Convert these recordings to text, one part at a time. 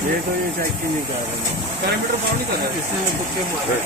ये तो ये चेक ही नहीं कर रहे पैरामीटर पाव नहीं कर रहा इसमें तुक्के मारे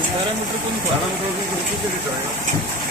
पैरामीटर को नहीं पैरामीटर की खिड़की पे रिटर्न है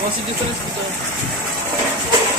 और जिस तरह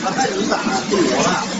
他太能打了，对我。